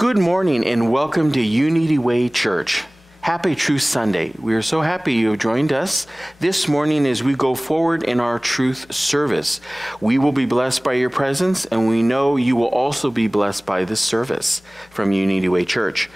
Good morning and welcome to Unity Way Church. Happy Truth Sunday. We are so happy you have joined us this morning as we go forward in our truth service. We will be blessed by your presence, and we know you will also be blessed by this service from Unity Way Church.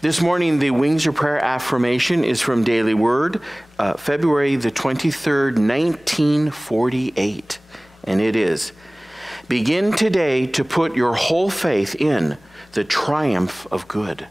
This morning, the Wings of Prayer affirmation is from Daily Word, uh, February the 23rd, 1948. And it is Begin today to put your whole faith in the triumph of good.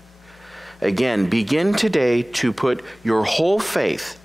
Again, begin today to put your whole faith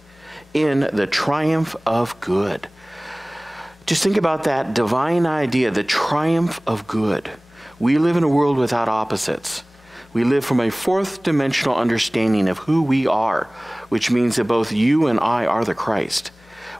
in the triumph of good. Just think about that divine idea, the triumph of good. We live in a world without opposites. We live from a fourth dimensional understanding of who we are, which means that both you and I are the Christ.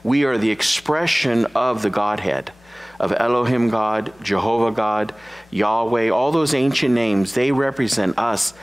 We are the expression of the Godhead, of Elohim God, Jehovah God, Yahweh, all those ancient names, they represent us.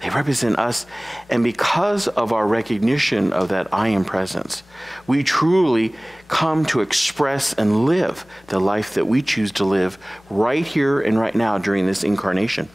They represent us. And because of our recognition of that I am presence, we truly come to express and live the life that we choose to live right here and right now during this incarnation.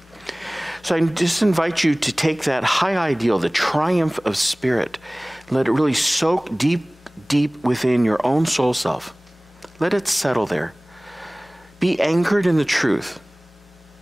So I just invite you to take that high ideal, the triumph of spirit, let it really soak deep, deep within your own soul self. Let it settle there. Be anchored in the truth.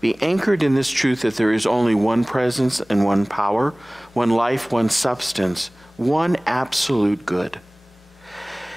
Be anchored in this truth that there is only one presence and one power, one life, one substance, one absolute good.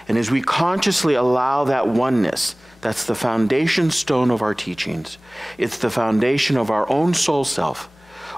And as we consciously allow that oneness, that's the foundation stone of our teachings. It's the foundation of our own soul self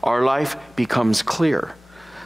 our life becomes clear.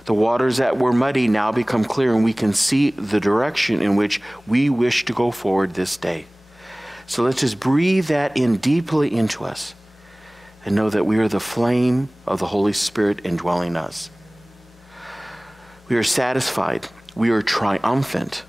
The waters that were muddy now become clear, and we can see the direction in which we wish to go forward this day. So let's just breathe that in deeply into us and know that we are the flame of the Holy Spirit indwelling us. We are satisfied, we are triumphant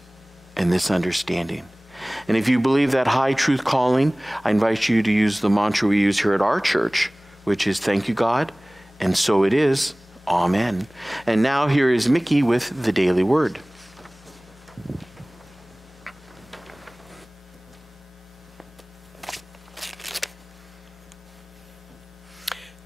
in this understanding. And if you believe that high truth calling, I invite you to use the mantra we use here at our church, which is thank you, God and so it is. Amen. And now here is Mickey with the daily word.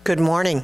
Good morning.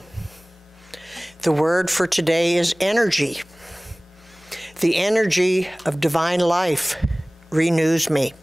The word for today is energy. The energy of divine life renews me.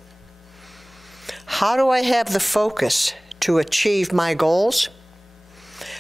How do I have the focus to achieve my goals?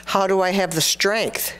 How do I have the strength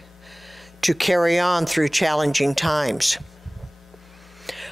to carry on through challenging times?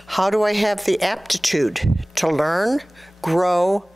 How do I have the aptitude to learn, grow,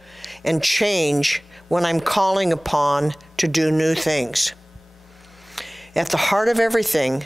and change when I'm calling upon to do new things? At the heart of everything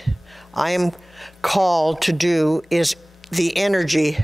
I am called to do is the energy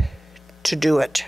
to do it.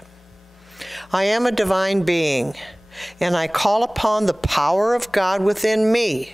I am a divine being, and I call upon the power of God within me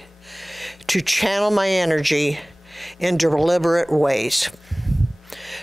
to channel my energy in deliberate ways.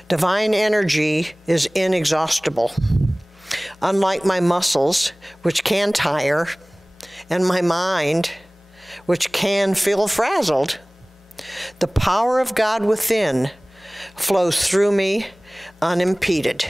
Divine energy is inexhaustible. Unlike my muscles, which can tire, and my mind, which can feel frazzled, the power of God within flows through me unimpeded.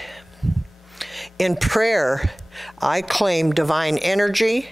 In prayer, I claim divine energy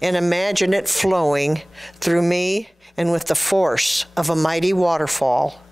and imagine it flowing through me and with the force of a mighty waterfall.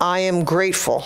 I am grateful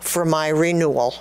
for my renewal.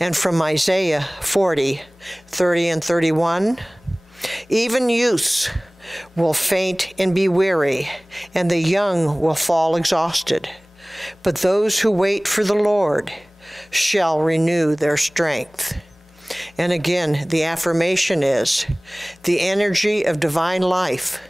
And from Isaiah 40, 30 and 31, even youths will faint and be weary, and the young will fall exhausted. But those who wait for the Lord shall renew their strength. And again, the affirmation is the energy of divine life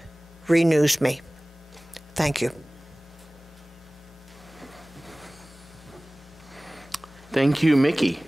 renews me. Thank you. Thank you, Mickey.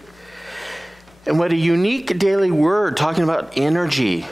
And what a unique daily word talking about energy.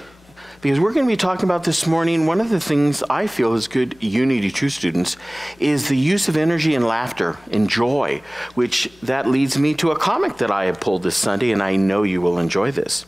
Because we're going to be talking about this morning, one of the things I feel is good Unity True students is the use of energy and laughter and joy, which that leads me to a comic that I have pulled this Sunday, and I know you will enjoy this.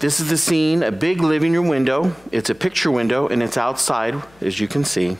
This is the scene, a big living room window. It's a picture window and it's outside, as you can see.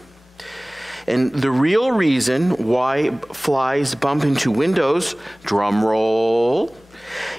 And the real reason why flies bump into windows, drum roll,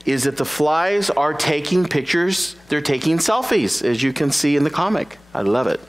is that the flies are taking pictures, they're taking selfies, as you can see in the comic. I love it.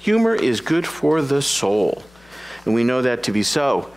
humor is good for the soul. And we know that to be so.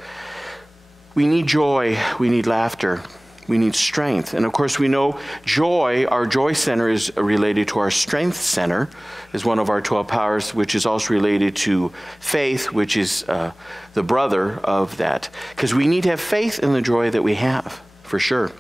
We need joy, we need laughter, we need strength. And of course, we know joy, our joy center is related to our strength center, is one of our 12 powers, which is also related to faith, which is uh, the brother of that. Because we need to have faith in the joy that we have, for sure.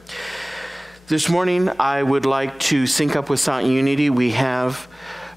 This morning, I would like to sync up with Silent Unity. We have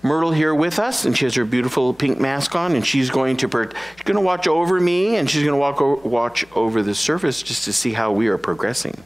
Myrtle here with us, and she has her beautiful pink mask on, and she's going to she's going to watch over me, and she's going to walk watch over the service just to see how we are progressing.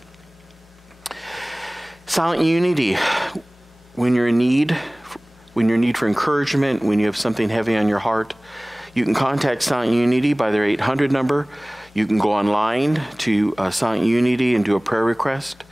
Silent unity. When you're in need, when you're in need for encouragement, when you have something heavy on your heart, you can contact Silent Unity by their 800 number. You can go online to uh, Silent Unity and do a prayer request.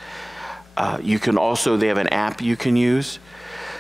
Uh, you can also, they have an app you can use.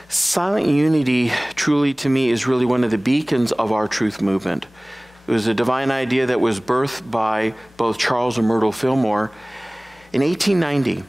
Silent unity, truly to me, is really one of the beacons of our truth movement. It was a divine idea that was birthed by both Charles and Myrtle Fillmore in 1890.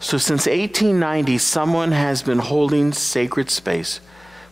So, since 1890, someone has been holding sacred space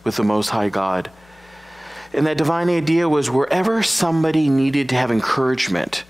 with the Most High God. And that divine idea was wherever somebody needed to have encouragement,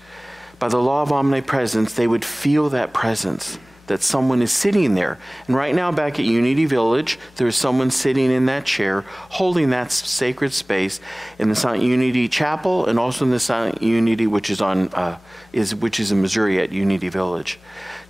by the law of omnipresence, they would feel that presence that someone is sitting there. And right now, back at Unity Village, there's someone sitting in that chair holding that sacred space in the Silent Unity Chapel and also in the Silent Unity, which is, on, uh, is, which is in Missouri at Unity Village.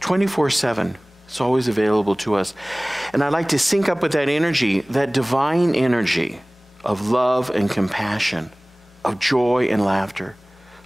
24 7. It's always available to us. And I'd like to sync up with that energy, that divine energy of love and compassion, of joy and laughter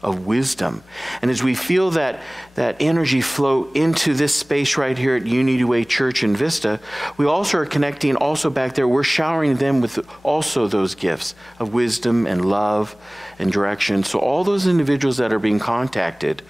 of wisdom. And as we feel that, that energy flow into this space right here at Unity Way Church in Vista, we also are connecting also back there. We're showering them with also those gifts of wisdom and love and direction. So all those individuals that are being contacted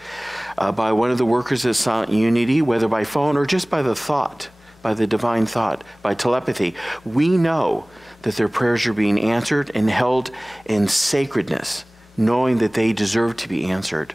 uh, by one of the workers at Silent Unity, whether by phone or just by the thought, by the divine thought, by telepathy, we know that their prayers are being answered and held in sacredness knowing that they deserve to be answered.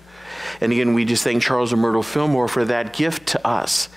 And again, we just thank Charles and Myrtle Fillmore for that gift to us,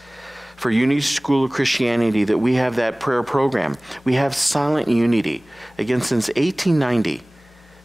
for Unity School of Christianity, that we have that prayer program. We have silent unity. Again, since 1890,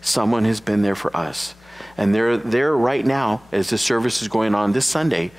someone has been there for us. And they're there right now as the service is going on this Sunday,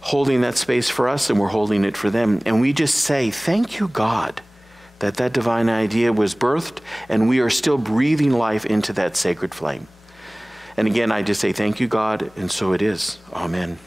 holding that space for us, and we're holding it for them. And we just say, Thank you, God that that divine idea was birthed and we are still breathing life into that sacred flame. And again, I just say thank you, God, and so it is. Amen.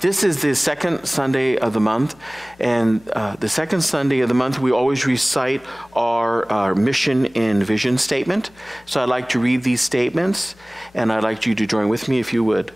This is the second Sunday of the month, and uh, the second Sunday of the month, we always recite our, our mission and vision statement. So I'd like to read these statements, and I'd like you to join with me if you would.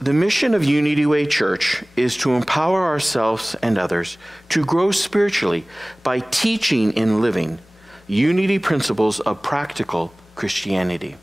The mission of Unity Way Church is to empower ourselves and others to grow spiritually by teaching and living unity principles of practical Christianity.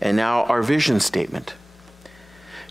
And now, our vision statement.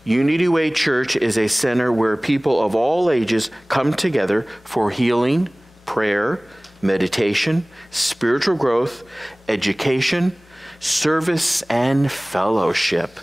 Unity Way Church is a center where people of all ages come together for healing, prayer, meditation, spiritual growth, education, service, and fellowship.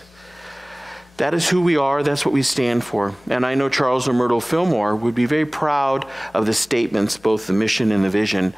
That is who we are. That's what we stand for. And I know Charles and Myrtle Fillmore would be very proud of the statements, both the mission and the vision,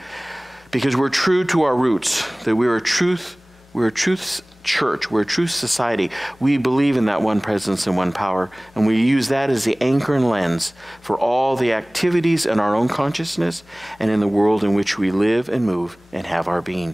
because we're true to our roots, that we're a truth, we're truth church. We're a true society. We believe in that one presence and one power, and we use that as the anchor and lens for all the activities in our own consciousness and in the world in which we live and move and have our being.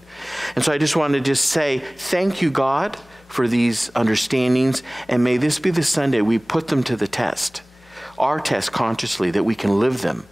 And so I just want to just say thank you, God, for these understandings, and may this be the Sunday we put them to the test, our test consciously, that we can live them,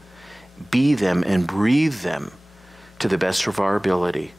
be them, and breathe them to the best of our ability.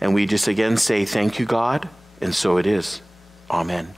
And we just again say, Thank you, God. And so it is. Amen.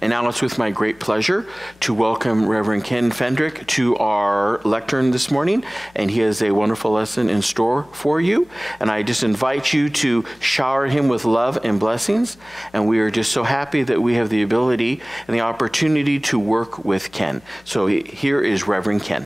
And now it's with my great pleasure to welcome Reverend Ken Fendrick to our lectern this morning. And he has a wonderful lesson in store for you. And I just invite you to shower him with love and blessings. And we are just so happy that we have the ability and the opportunity to work with Ken. So here is Reverend Ken.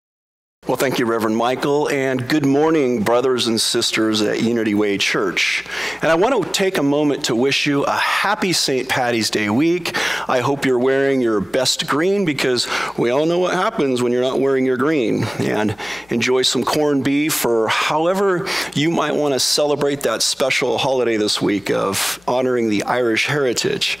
Well, thank you, Reverend Michael, and good morning, brothers and sisters at Unity Way Church. And I want to take a moment to wish you a happy St. Patty's Day week. I hope you're wearing your best green because we all know what happens when you're not wearing your green. And enjoy some corned beef or however you might want to celebrate that special holiday this week of honoring the Irish heritage.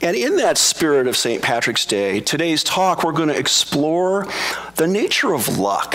And in that spirit of St. Patrick's Day, today's talk, we're going to explore the nature of luck.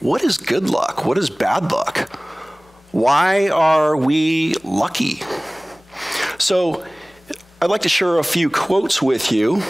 What is good luck? What is bad luck? Why are we lucky? So, I'd like to share a few quotes with you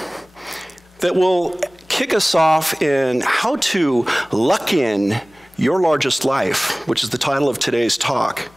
that will kick us off in how to luck in your largest life, which is the title of today's talk.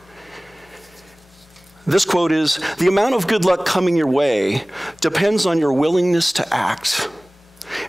This quote is The amount of good luck coming your way depends on your willingness to act.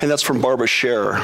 And that's from Barbara Sher.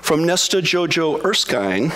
From Nesta Jojoe Erskine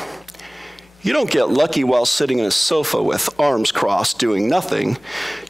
You don't get lucky while sitting in a sofa with arms crossed doing nothing.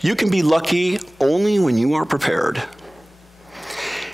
You can be lucky only when you are prepared.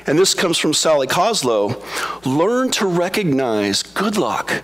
And this comes from Sally Koslow Learn to recognize good luck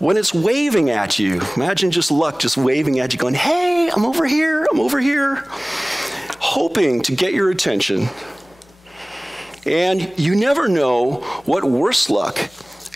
when it's waving at you, imagine just luck just waving at you, going, Hey, I'm over here, I'm over here, hoping to get your attention. And you never know what worse luck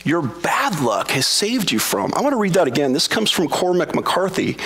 your bad luck has saved you from. I want to read that again. This comes from Cormac McCarthy.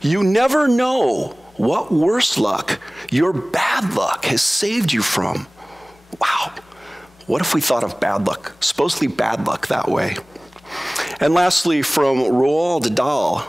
You never know what worse luck your bad luck has saved you from. Wow. What if we thought of bad luck, supposedly bad luck, that way? And lastly, from Roald Dahl,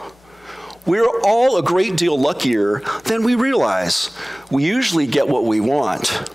we're all a great deal luckier than we realize. We usually get what we want,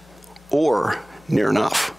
or near enough.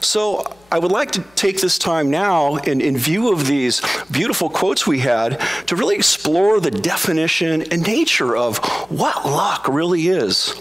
So I would like to take this time now, in, in view of these beautiful quotes we had, to really explore the definition and nature of what luck really is.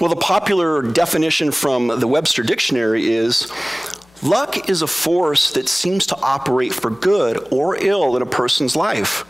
Well, the popular definition from the Webster Dictionary is Luck is a force that seems to operate for good or ill in a person's life,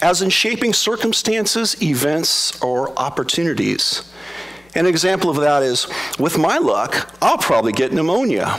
as in shaping circumstances, events, or opportunities. An example of that is with my luck, I'll probably get pneumonia.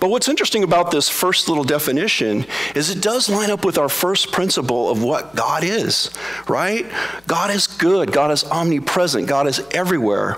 But what's interesting about this first little definition is it does line up with our first principle of what God is, right? God is good, God is omnipresent, God is everywhere.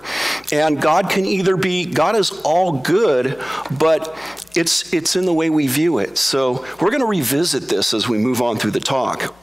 And God can either be, God is all good, but it's, it's in the way we view it. So we're going to revisit this as we move on through the talk.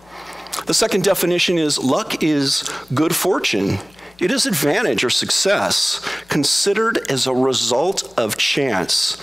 The second definition is luck is good fortune. It is advantage or success considered as a result of chance.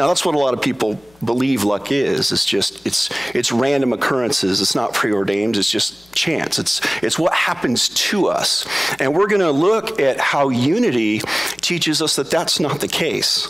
Now that's what a lot of people believe luck is. It's just it's it's random occurrences. It's not preordained. It's just chance. It's it's what happens to us. And we're going to look at how unity teaches us that that's not the case.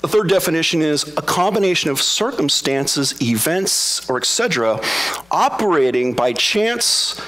The third definition is a combination of circumstances, events, or etc., operating by chance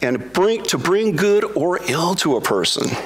and bring, to bring good or ill to a person.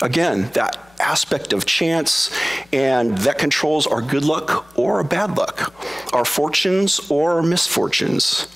Again, that aspect of chance, and that controls our good luck or our bad luck, our fortunes or our misfortunes.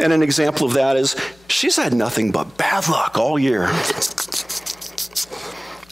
And an example of that is she's had nothing but bad luck all year.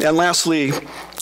And lastly,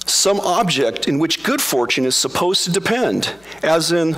some object in which good fortune is supposed to depend, as in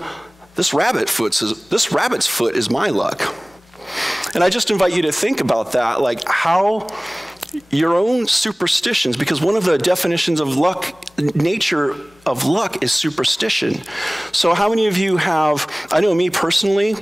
this rabbit foot is, this rabbit's foot is my luck. And I just invite you to think about that, like how your own superstitions, because one of the definitions of luck, nature of luck, is superstition. So, how many of you have? I know me personally,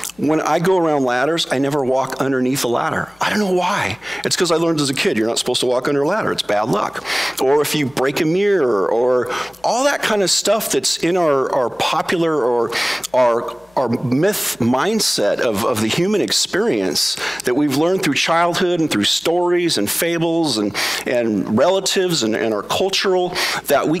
when I go around ladders, I never walk underneath a ladder. I don't know why. It's because I learned as a kid you're not supposed to walk under a ladder, it's bad luck. Or if you break a mirror, or all that kind of stuff that's in our, our popular or our our myth mindset of, of the human experience that we've learned through childhood and through stories and fables and, and relatives and, and our cultural, that we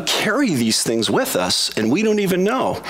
carry these things with us and we don't even know.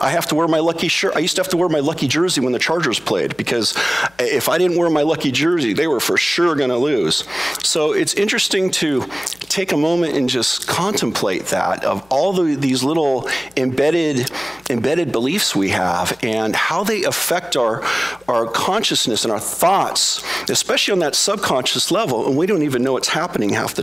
I have to wear my lucky shirt. I used to have to wear my lucky jersey when the Chargers played because if I didn't wear my lucky jersey, they were for sure going to lose. So it's interesting to take a moment and just contemplate that of all the, these little embedded embedded beliefs we have and how they affect our, our consciousness and our thoughts, especially on that subconscious level, and we don't even know what's happening half the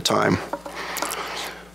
time.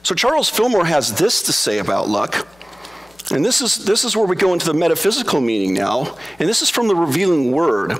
So Charles Fillmore has this to say about luck. And this is, this is where we go into the metaphysical meaning now. And this is from the revealing word.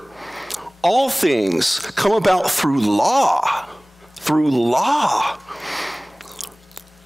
All things come about through law. Through law.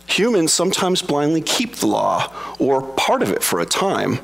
Humans sometimes blindly keep the law or part of it for a time,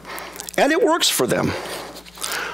and it works for them.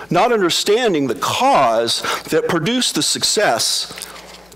Not understanding the cause that produced the success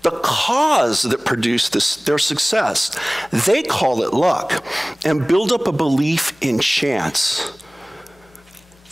the cause that produced this, their success. They call it luck and build up a belief in chance.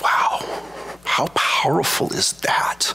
Wow, how powerful is that?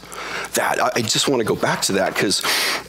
That I just want to go back to that because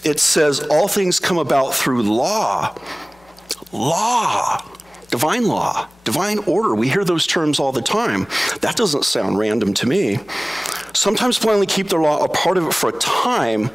it says all things come about through law. Law, divine law, divine order. We hear those terms all the time. That doesn't sound random to me. Sometimes blindly keep their law a part of it for a time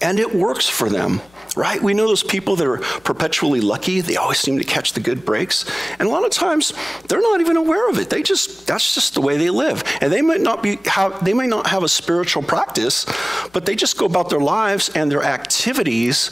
and it works for them right? We know those people that are perpetually lucky. They always seem to catch the good breaks. And a lot of times they're not even aware of it. They just, that's just the way they live. And they might not be, have, they may not have a spiritual practice, but they just go about their lives and their activities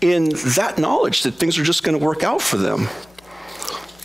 in that knowledge that things are just going to work out for them.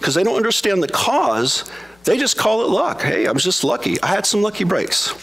Because they don't understand the cause. They just call it luck. Hey, I was just lucky. I had some lucky breaks.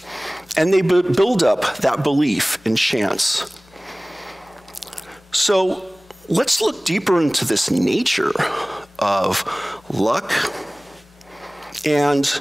And they build up that belief in chance. So let's look deeper into this nature of luck. And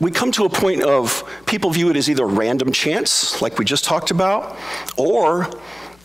we come to a point of people view it as either random chance, like we just talked about, or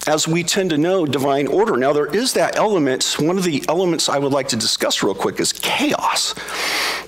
as we tend to know, divine order. Now, there is that element. One of the elements I would like to discuss real quick is chaos.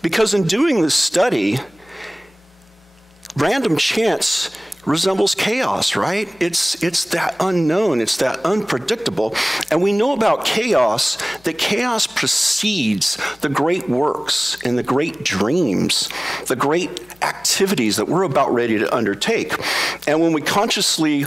Because in doing this study, random chance resembles chaos, right? It's, it's that unknown, it's that unpredictable. And we know about chaos that chaos precedes the great works and the great dreams, the great activities that we're about ready to undertake. And when we consciously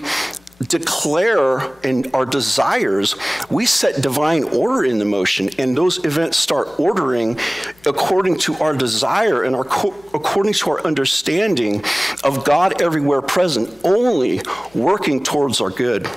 declare in our desires, we set divine order in the motion, and those events start ordering according to our desire and our, according to our understanding of God everywhere present, only working towards our good.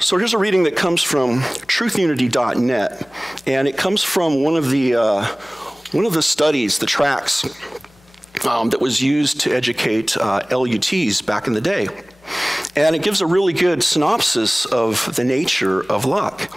So here's a reading that comes from truthunity.net, and it comes from one of the uh, one of the studies, the tracks um, that was used to educate uh, LUTs back in the day. And it gives a really good synopsis of the nature of luck.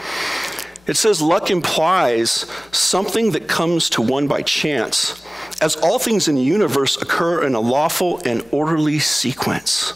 It says luck implies something that comes to one by chance, as all things in the universe occur in a lawful and orderly sequence.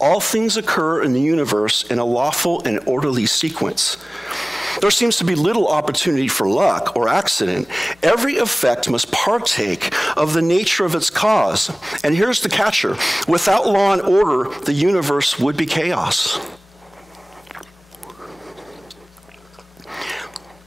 All things occur in the universe in a lawful and orderly sequence. There seems to be little opportunity for luck or accident. Every effect must partake of the nature of its cause. And here's the catcher without law and order, the universe would be chaos.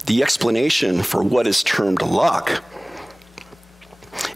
The explanation for what is termed luck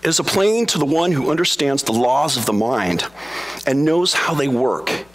is a plain to the one who understands the laws of the mind and knows how they work.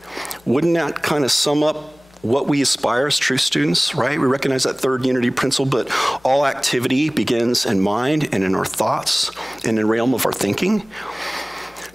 Wouldn't that kind of sum up what we aspire as true students, right? We recognize that third unity principle, but all activity begins in mind and in our thoughts and in the realm of our thinking.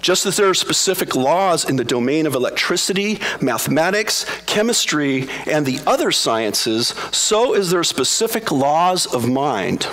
Just as there are specific laws in the domain of electricity, mathematics, chemistry, and the other sciences, so is there specific laws of mind,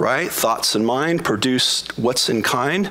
right? Thoughts and mind produce what's in kind.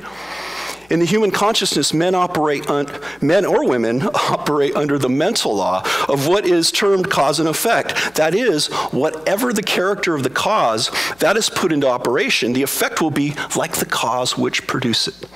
In the human consciousness, men operate, un, men or women operate under the mental law of what is termed cause and effect. That is, whatever the character of the cause that is put into operation, the effect will be like the cause which produced it.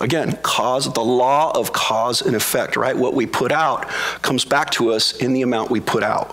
Again, cause, the law of cause and effect, right? What we put out comes back to us in the amount we put out.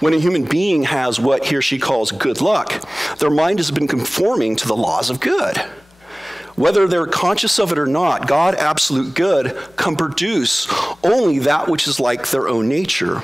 When a human being has what he or she calls good luck, their mind has been conforming to the laws of good. Whether they're conscious of it or not, God, absolute good, can produce only that which is like their own nature.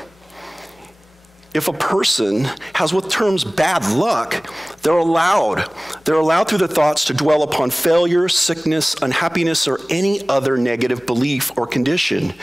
If a person has what terms bad luck, they're allowed. They're allowed through the thoughts to dwell upon failure, sickness, unhappiness, or any other negative belief or condition.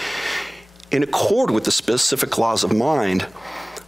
In accord with the specific laws of mind,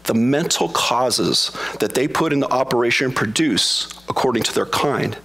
the mental causes that they put into operation produce according to their kind.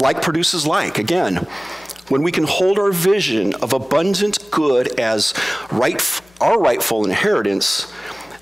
Like produces like. Again, when we can hold our vision of abundant good as right, our rightful inheritance,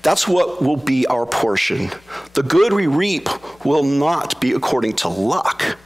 That's what will be our portion. The good we reap will not be according to luck.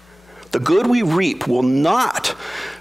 The good we reap will not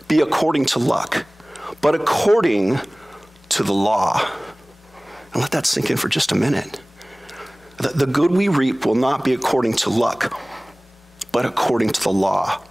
be according to luck, but according to the law. And let that sink in for just a minute. The good we reap will not be according to luck, but according to the law.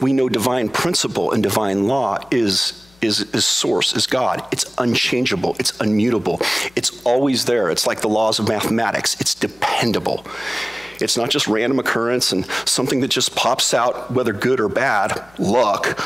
We know divine principle and divine law is is, is source, is God. It's unchangeable, it's immutable, it's always there. It's like the laws of mathematics, it's dependable. It's not just random occurrence and something that just pops out, whether good or bad, luck,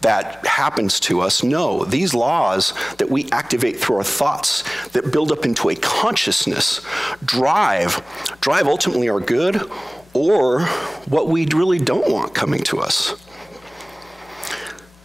that happens to us. No, these laws that we activate through our thoughts that build up into a consciousness drive, drive ultimately our good or what we really don't want coming to us.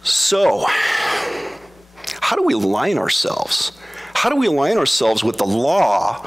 So, how do we align ourselves? How do we align ourselves with the law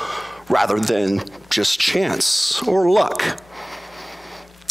rather than just chance or luck?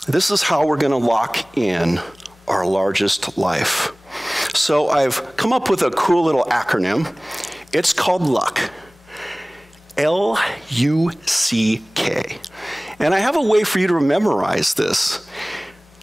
This is how we're going to lock in our largest life. So I've come up with a cool little acronym. It's called LUCK. L U C K. And I have a way for you to memorize this.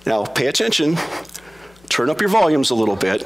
Now, pay attention, turn up your volumes a little bit.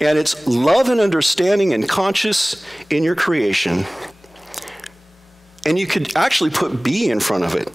And it's love and understanding and conscious in your creation. And you could actually put B in front of it.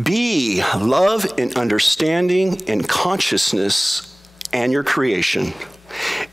B, love and understanding and consciousness and your creation.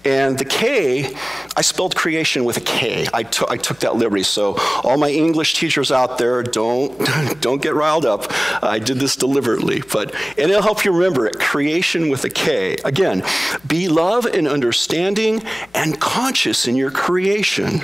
And the K, I spelled creation with a K. I, I took that liberty. So all my English teachers out there, don't, don't get riled up. I did this deliberately. But, and it'll help you remember it, creation with a K. Again, be love and understanding and conscious in your creation.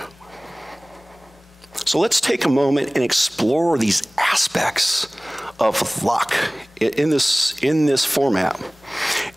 So let's take a moment and explore these aspects of luck in this, in this format.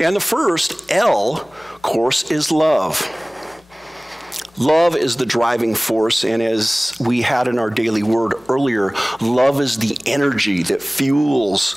And the first, L, course, is love. Love is the driving force, and as we had in our daily word earlier, love is the energy that fuels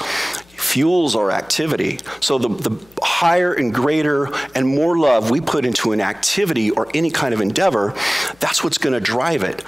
fuels our activity. So the, the higher and greater and more love we put into an activity or any kind of endeavor, that's what's going to drive it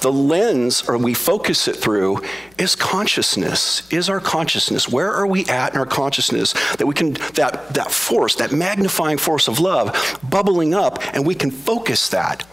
the lens or we focus it through is consciousness is our consciousness. Where are we at in our consciousness that we can that that force that magnifying force of love bubbling up and we can focus that?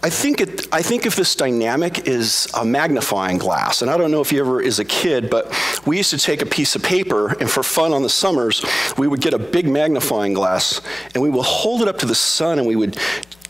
I think, it, I think if this dynamic is a magnifying glass, and I don't know if you ever, as a kid, but we used to take a piece of paper, and for fun on the summers, we would get a big magnifying glass, and we would hold it up to the sun, and we would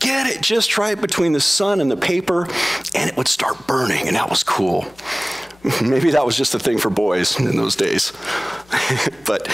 get it just right between the sun and the paper, and it would start burning, and that was cool. Maybe that was just a thing for boys in those days. but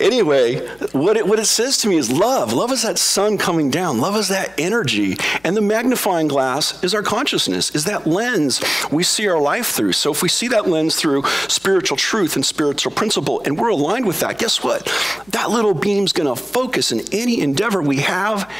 anyway, what it, what it says to me is love. Love is that sun coming down. Love is that energy. And the magnifying glass is our consciousness, is that lens we see our life through. So if we see that lens through spiritual truth and spiritual principle, and we're aligned with that, guess what? That little beam's going to focus in any endeavor we have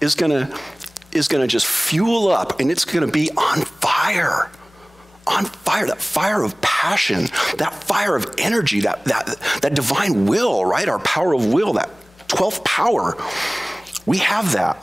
is going to is going to just fuel up and it's going to be on fire. On fire, that fire of passion, that fire of energy, that, that, that divine will, right? Our power of will, that 12th power. We have that.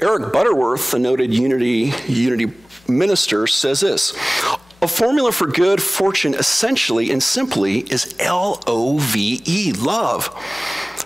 Eric Butterworth, the noted Unity, Unity minister, says this a formula for good fortune essentially and simply is L O V E, love.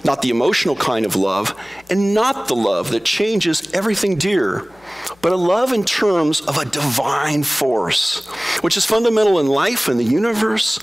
Not the emotional kind of love, and not the love that changes everything dear, but a love in terms of a divine force, which is fundamental in life and the universe,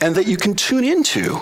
and that you can tune into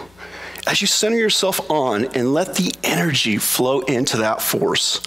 as you center yourself on and let the energy flow into that force.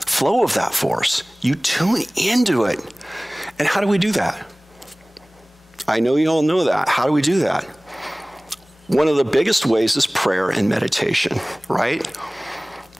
Flow of that force. You tune into it. And how do we do that? I know you all know that. How do we do that? One of the biggest ways is prayer and meditation, right?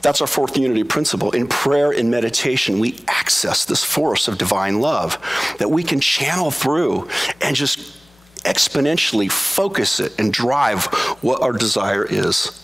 That's our fourth unity principle. In prayer and meditation, we access this force of divine love that we can channel through and just exponentially focus it and drive what our desire is.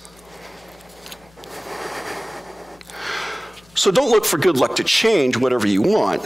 So don't look for good luck to change whatever you want.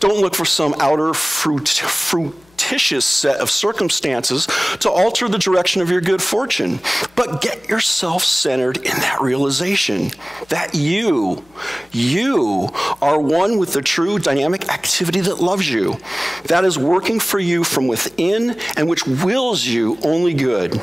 Don't look for some outer fruit, fruit fictitious set of circumstances to alter the direction of your good fortune. But get yourself centered in that realization that you, you are one with the true dynamic activity that loves you, that is working for you from within and which wills you only good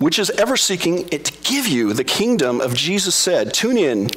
which is ever seeking it to give you the kingdom of Jesus said. Tune in.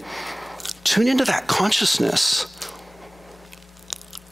Tune into that consciousness.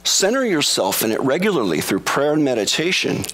Center yourself in it regularly through prayer and meditation.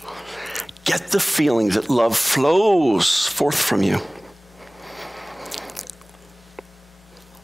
Get the feeling that love flows forth from you.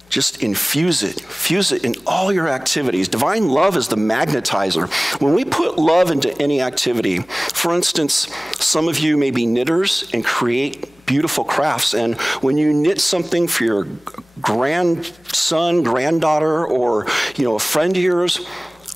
Just infuse it. Fuse it in all your activities. Divine love is the magnetizer. When we put love into any activity, for instance, some of you may be knitters and create beautiful crafts. And when you knit something for your grandson, granddaughter, or you know, a friend of yours,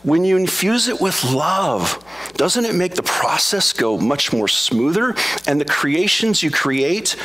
when you infuse it with love, doesn't it make the process go much more smoother? And the creations you create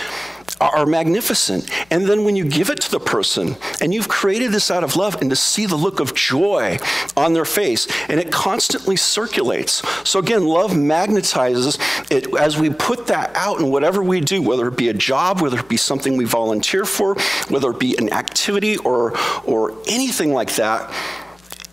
are magnificent. And then when you give it to the person and you've created this out of love and to see the look of joy on their face and it constantly circulates. So again, love magnetizes it as we put that out in whatever we do, whether it be a job, whether it be something we volunteer for, whether it be an activity or, or anything like that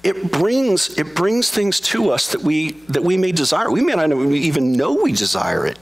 it brings it brings things to us that we that we may desire. We may not even know we desire it,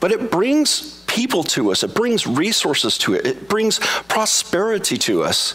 but it brings people to us, it brings resources to it, it brings prosperity to us.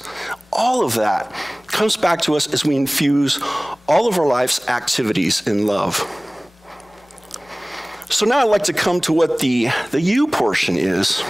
All of that comes back to us as we infuse all of our life's activities in love. So now I'd like to come to what the, the you portion is.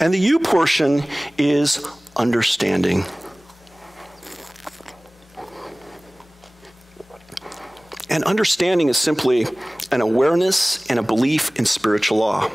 And the you portion is understanding. And understanding is simply an awareness and a belief in spiritual law.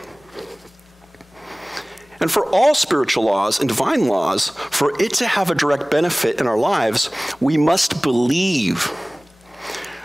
And for all spiritual laws and divine laws, for it to have a direct benefit in our lives, we must believe.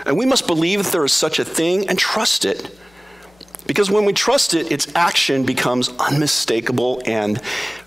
And we must believe that there is such a thing and trust it. Because when we trust it, its action becomes unmistakable and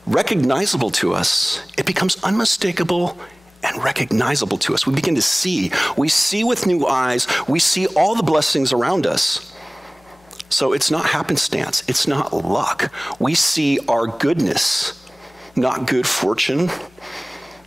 recognizable to us. It becomes unmistakable and recognizable to us. We begin to see. We see with new eyes. We see all the blessings around us. So it's not happenstance, it's not luck. We see our goodness, not good fortune,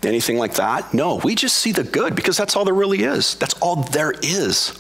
anything like that. No, we just see the good because that's all there really is. That's all there is.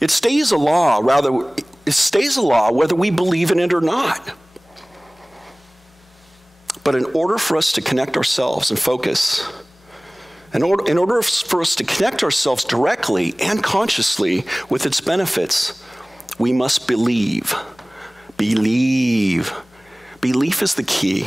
It stays a law, rather, it stays a law whether we believe in it or not. But in order for us to connect ourselves and focus, in order, in order for us to connect ourselves directly and consciously with its benefits, we must believe. Believe. Belief is the key.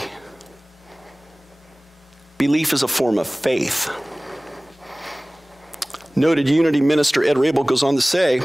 Belief is a form of faith. Noted Unity minister Ed Rabel goes on to say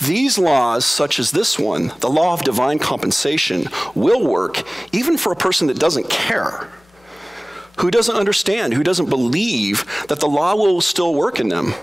these laws, such as this one, the law of divine compensation, will work even for a person that doesn't care who doesn't understand, who doesn't believe that the law will still work in them.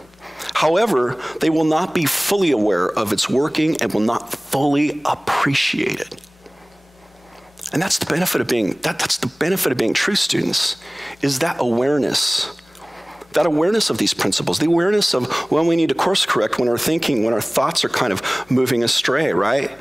However, they will not be fully aware of its working and will not fully appreciate it. And that's the benefit of being that, that's the benefit of being true students is that awareness. That awareness of these principles, the awareness of when we need to course correct, when our thinking, when our thoughts are kind of moving astray, right?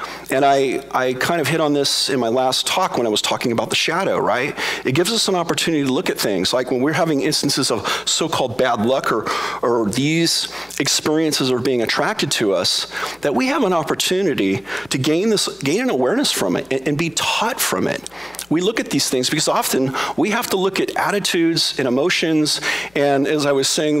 And I, I kind of hit on this in my last talk when I was talking about the shadow, right? It gives us an opportunity to look at things like when we're having instances of so called bad luck or, or these experiences are being attracted to us, that we have an opportunity to gain, this, gain an awareness from it and, and be taught from it. We look at these things because often we have to look at attitudes and emotions, and as I was saying,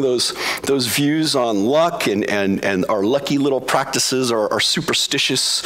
those, those views on luck and, and, and our lucky little practices, our, our superstitious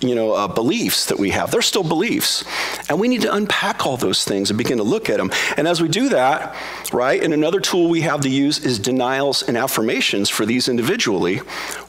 you know, uh, beliefs that we have. They're still beliefs. And we need to unpack all those things and begin to look at them. And as we do that, right, and another tool we have to use is denials and affirmations for these individually.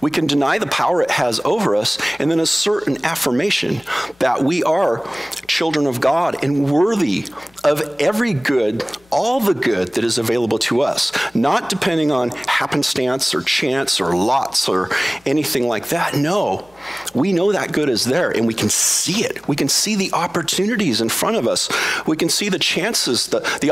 We can deny the power it has over us and then assert an affirmation that we are children of God and worthy of every good, all the good that is available to us, not depending on happenstance or chance or lots or anything like that. No, we know that good is there and we can see it. We can see the opportunities in front of us. We can see the chances, the, the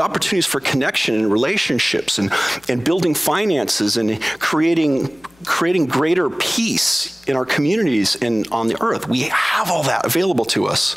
opportunities for connection and relationships and, and building finances and creating, creating greater peace in our communities and on the earth. We have all that available to us.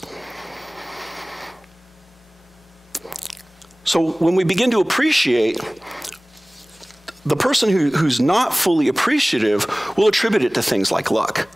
So when we begin to appreciate, the person who, who's not fully appreciative will attribute it to things like luck.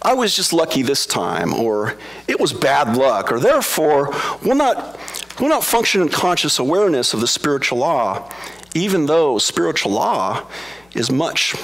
I was just lucky this time, or it was bad luck, or therefore will not, will not function in conscious awareness of the spiritual law, even though spiritual law is much,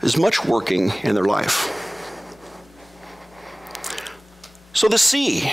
is much working in their life. So the C,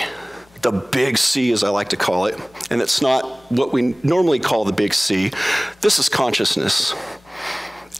the big C, as I like to call it, and it's not what we normally call the big C. This is consciousness.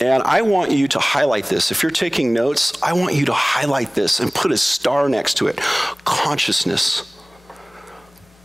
And I want you to highlight this. If you're taking notes, I want you to highlight this and put a star next to it. Consciousness.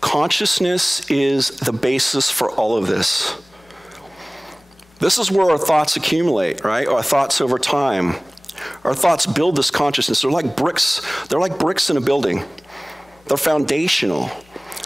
Consciousness is the basis for all of this. This is where our thoughts accumulate, right? Our thoughts over time. Our thoughts build this consciousness. They're like bricks. They're like bricks in a building. They're foundational.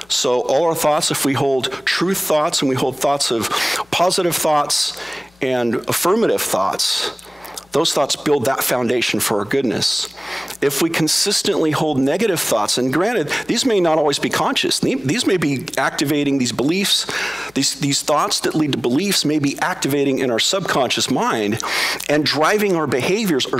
So, all our thoughts, if we hold true thoughts and we hold thoughts of positive thoughts and affirmative thoughts, those thoughts build that foundation for our goodness. If we consistently hold negative thoughts, and granted, these may not always be conscious, these may be activating these beliefs, these, these thoughts that lead to beliefs may be activating in our subconscious mind and driving our behaviors or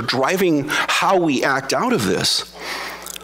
driving how we act out of this.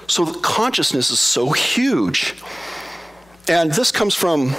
So the consciousness is so huge. And this comes from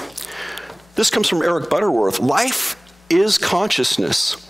this comes from Eric Butterworth. Life is consciousness.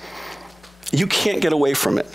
You can't get away from it.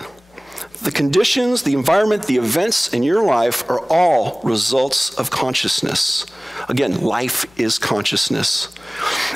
The conditions, the environment, the events in your life are all results of consciousness. Again, life is consciousness.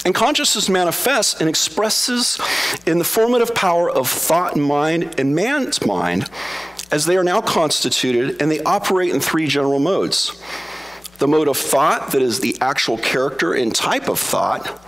And consciousness manifests and expresses in the formative power of thought and mind and man's mind as they are now constituted, and they operate in three general modes. The mode of thought, that is the actual character and type of thought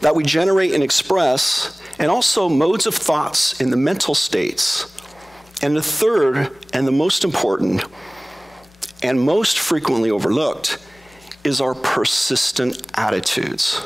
that we generate and express, and also modes of thoughts in the mental states. And the third, and the most important, and most frequently overlooked, is our persistent attitudes.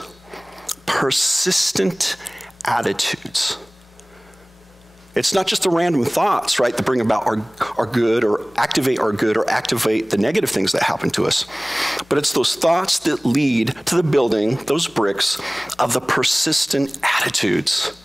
Persistent attitudes. It's not just the random thoughts, right, that bring about our, our good or activate our good or activate the negative things that happen to us. But it's those thoughts that lead to the building, those bricks, of the persistent attitudes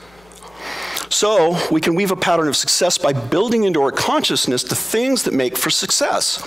so we can weave a pattern of success by building into our consciousness the things that make for success.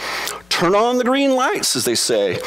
Turn on the green lights, as they say.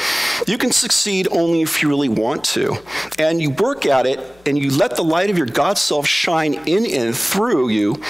You can succeed only if you really want to. And you work at it and you let the light of your God self shine in and through you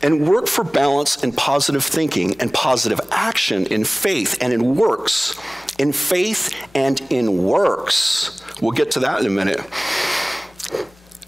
and work for balance and positive thinking and positive action in faith and in works. In faith and in works. We'll get to that in a minute.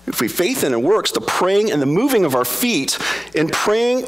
If we faith in works, the praying and the moving of our feet, in praying,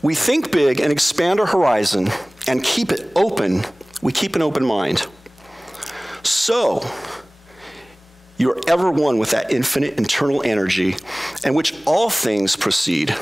we think big and expand our horizon and keep it open. We keep an open mind. So, you're ever one with that infinite internal energy in which all things proceed.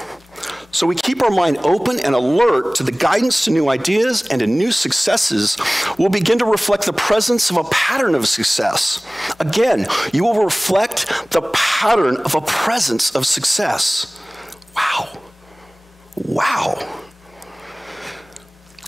So we keep our mind open and alert to the guidance to new ideas and to new successes. We'll begin to reflect the presence of a pattern of success. Again, you will reflect the pattern of a presence of success. Wow. Wow.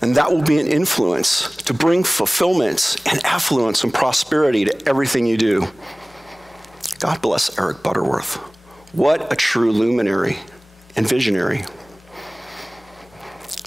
And that will be an influence to bring fulfillment and affluence and prosperity to everything you do. God bless Eric Butterworth. What a true luminary and visionary.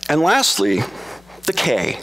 And lastly, the K.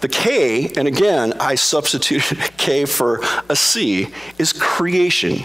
The K, and again, I substituted K for a C, is creation.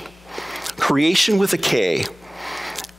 Creation with a K.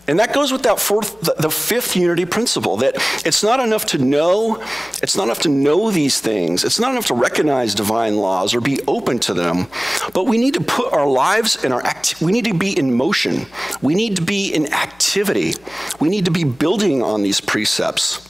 And that goes with that fourth, the, fifth unity principle that it's not enough to know, it's not enough to know these things, it's not enough to recognize divine laws or be open to them, but we need to put our lives and our act, we need to be in motion, we need to be in activity, we need to be building on these precepts.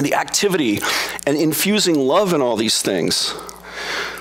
The activity and infusing love in all these things.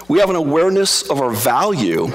We have an awareness of our value,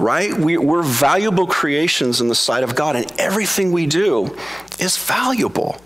right? We, we're valuable creations in the sight of God, and everything we do is valuable.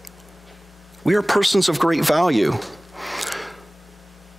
We are persons of great value.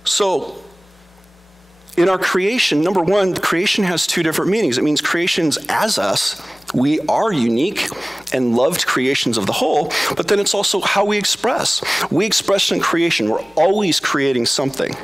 So, in our creation, number one, creation has two different meanings. It means creations as us, we are unique and loved creations of the whole, but then it's also how we express. We express in creation, we're always creating something.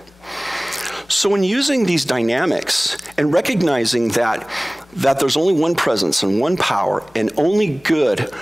So, in using these dynamics and recognizing that, that there's only one presence and one power and only good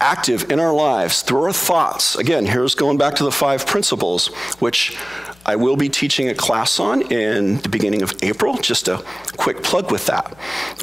active in our lives through our thoughts, again, here's going back to the five principles, which I will be teaching a class on in the beginning of April, just a quick plug with that.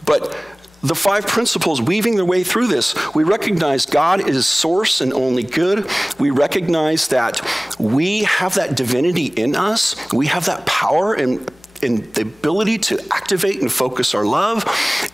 But the five principles weaving their way through this, we recognize God is source and only good. We recognize that we have that divinity in us. We have that power and in the ability to activate and focus our love.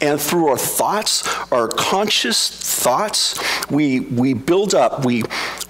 And through our thoughts, our conscious thoughts, we, we build up, we,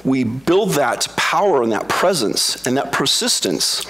we build that power and that presence and that persistence.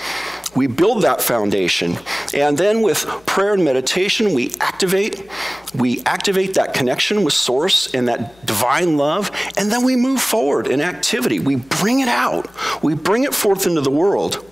We build that foundation. And then with prayer and meditation, we activate, we activate that connection with source and that divine love, and then we move forward in activity. We bring it out. We bring it forth into the world.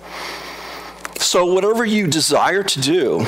So, whatever you desire to do,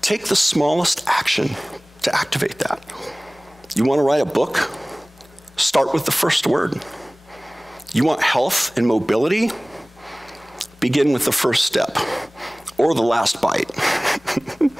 take the smallest action to activate that. You want to write a book? Start with the first word. You want health and mobility? Begin with the first step or the last bite.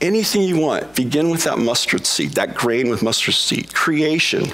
Anything you want, begin with that mustard seed, that grain with mustard seed. Creation.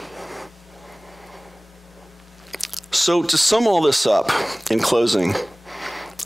So, to sum all this up in closing,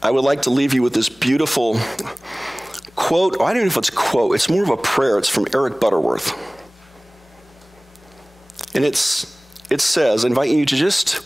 I would like to leave you with this beautiful quote. I don't even know if it's a quote, it's more of a prayer. It's from Eric Butterworth. And it's, it says, I invite you to just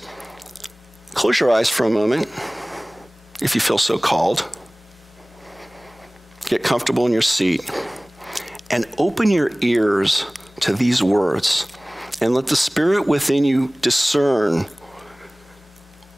close your eyes for a moment, if you feel so called. Get comfortable in your seat and open your ears to these words and let the Spirit within you discern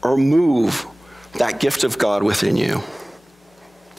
or move that gift of God within you.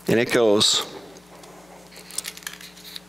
And it goes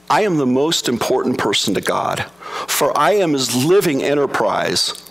I am the most important person to God, for I am his living enterprise.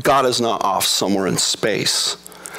God is not off somewhere in space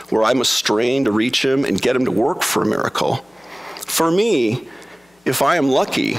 where I must strain to reach him and get him to work for a miracle. For me, if I am lucky,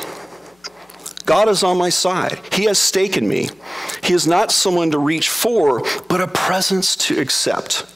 God is on my side. He has staken me. He is not someone to reach for, but a presence to accept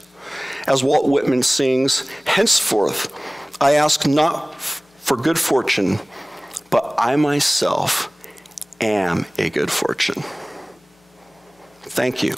as Walt Whitman sings, henceforth I ask not for good fortune, but I myself am a good fortune. Thank you,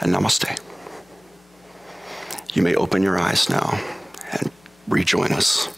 and namaste. You may open your eyes now and rejoin us.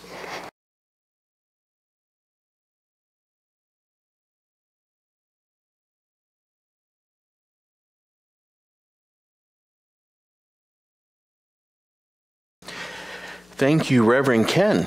Thank you, Reverend Ken,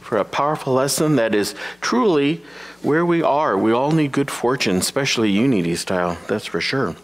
for a powerful lesson that is truly where we are. We all need good fortune, especially Unity style, that's for sure.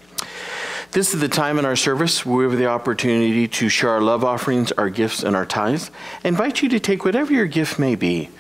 This is the time in our service where we have the opportunity to share our love offerings, our gifts, and our tithes. I invite you to take whatever your gift may be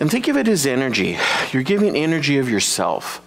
and think of it as energy. You're giving energy of yourself.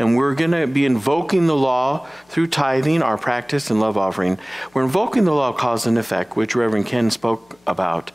And we're going to be invoking the law through tithing, our practice, and love offering. We're invoking the law of cause and effect, which Reverend Ken spoke about.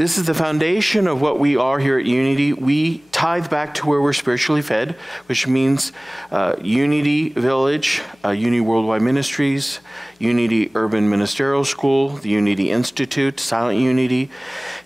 This is the foundation of what we are here at Unity. We tithe back to where we're spiritually fed, which means uh, Unity Village, uh, Unity Worldwide Ministries, Unity Urban Ministerial School, the Unity Institute, Silent Unity,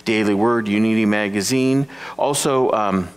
Daily Word, Unity Magazine. Also, um,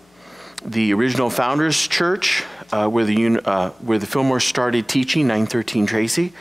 the original Founders Church, uh, where, the, uh, where the Fillmore started teaching, 913 Tracy.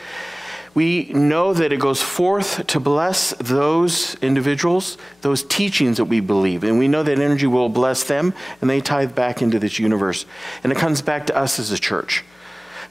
We know that it goes forth to bless those individuals, those teachings that we believe. And we know that energy will bless them, and they tithe back into this universe. And it comes back to us as a church.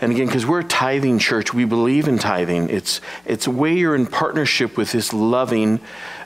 And again, because we're a tithing church, we believe in tithing. It's, it's a way you're in partnership with this loving,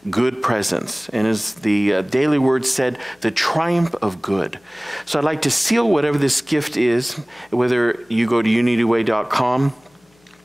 good presence. And as the uh, daily word said, the triumph of good. So I'd like to seal whatever this gift is, whether you go to unityway.com.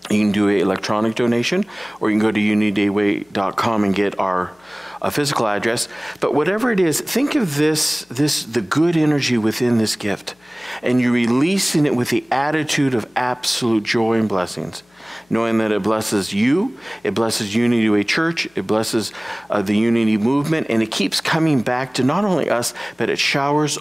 You can do an electronic donation, or you can go to unityway.com and get our a physical address. But whatever it is, think of this, this the good energy within this gift, and you're releasing it with the attitude of absolute joy and blessings knowing that it blesses you, it blesses Unity Way Church, it blesses uh, the Unity movement, and it keeps coming back to not only us, but it showers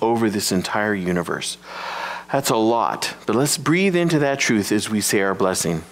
over this entire universe. That's a lot, but let's breathe into that truth as we say our blessing.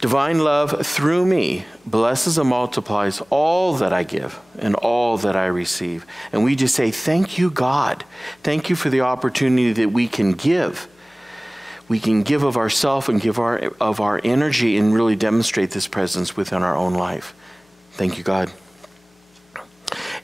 Divine love through me blesses and multiplies all that I give and all that I receive. And we just say, Thank you, God. Thank you for the opportunity that we can give we can give of ourself and give our, of our energy and really demonstrate this presence within our own life. Thank you, God.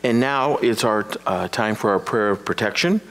And now it's our uh, time for our prayer of protection.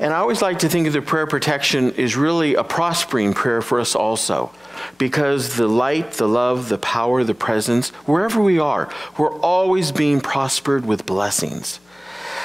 And I always like to think of the prayer of protection is really a prospering prayer for us also. Because the light, the love, the power, the presence, wherever we are, we're always being prospered with blessings.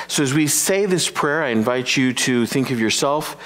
So as we say this prayer, I invite you to think of yourself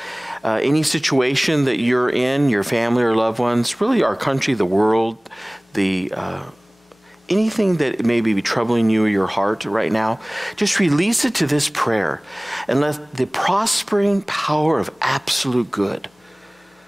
uh, any situation that you're in, your family or loved ones, really our country, the world, the uh, anything that may be troubling you or your heart right now, just release it to this prayer and let the prospering power of absolute good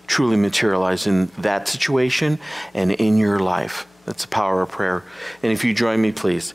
truly materialize in that situation and in your life. That's the power of prayer. And if you join me, please.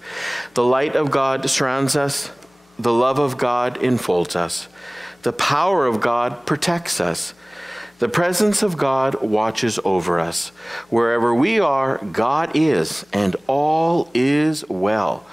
The light of God surrounds us, the love of God enfolds us. The power of God protects us. The presence of God watches over us. Wherever we are, God is, and all is well.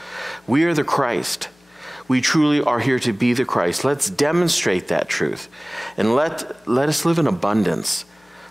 We are the Christ. We truly are here to be the Christ. Let's demonstrate that truth. And let, let us live in abundance.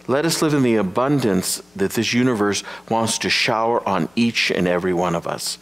Let us live in the abundance that this universe wants to shower on each and every one of us.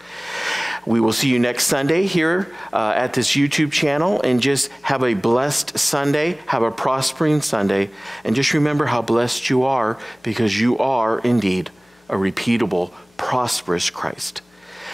We will see you next Sunday here uh, at this YouTube channel and just have a blessed Sunday, have a prospering Sunday, and just remember how blessed you are because you are indeed a repeatable, prosperous Christ.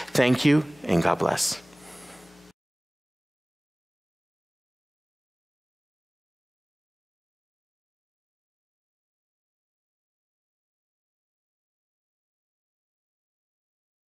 Thank you, and God bless.